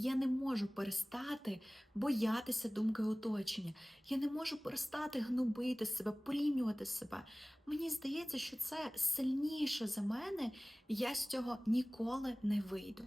Я не можу перестати боятися думки оточення. Я не можу перестати гнобити себе, порівнювати себе. Мені здається, що це сильніше за мене, і я з цього ніколи не вийду.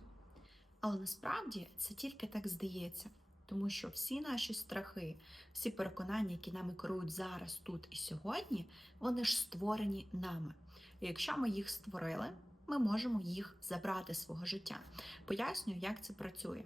Але насправді це тільки так здається, тому що всі наші страхи, всі переконання, які нами керують зараз, тут і сьогодні, вони ж створені нами. І якщо ми їх створили, ми можемо їх забрати з свого життя. Пояснюю, як це працює.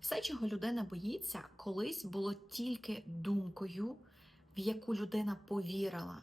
Все, чого людина боїться, колись було тільки думкою, в яку людина повірила,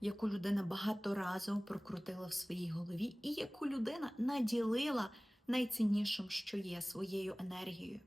яку людина багаторазово прокрутила в своїй голові, і яку людина наділила найціннішим, що є своєю енергією.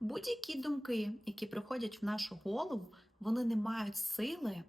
Будь-які думки, які приходять в нашу голову, вони не мають сили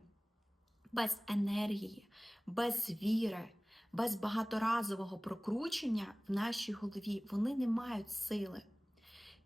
без енергії, без віри, без багаторазового прокручення в нашій голові. Вони не мають сили.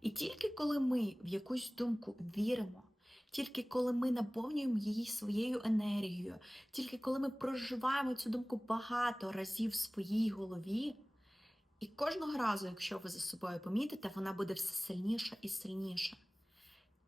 І тільки коли ми в якусь думку віримо, тільки коли ми наповнюємо її своєю енергією, тільки коли ми проживаємо цю думку багато разів в своїй голові, і кожного разу, якщо ви за собою помітите, вона буде все сильніша і сильніша.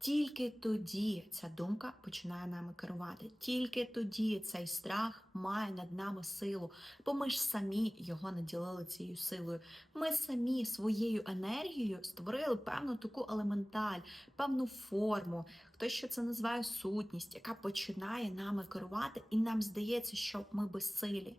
Тільки тоді ця думка починає нами керувати. Тільки тоді цей страх має над нами силу, бо ми ж самі його наділили цією силою. Ми самі своєю енергією створили певну таку елементаль, певну форму, хтось що це називає сутність, яка починає нами керувати, і нам здається, що ми безсилі.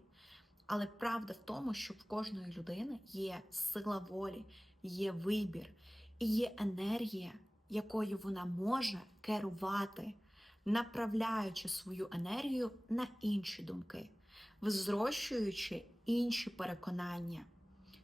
Але правда в тому, що в кожної людини є сила волі, є вибір і є енергія, якою вона може керувати, направляючи свою енергію на інші думки, взрощуючи інші переконання,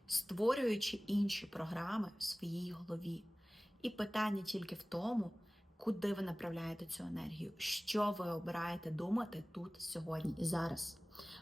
створюючи інші програми в своїй голові. І питання тільки в тому, куди ви направляєте цю енергію, що ви обираєте думати тут, сьогодні і зараз.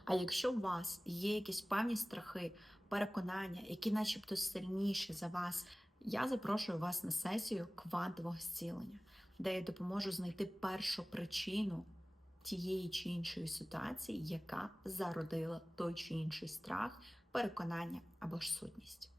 А якщо у вас є якісь певні страхи, переконання, які начебто сильніші за вас, я запрошую вас на сесію квантового зцілення, де я допоможу знайти першу причину тієї чи іншої ситуації, яка зародила той чи інший страх, переконання або ж сутність.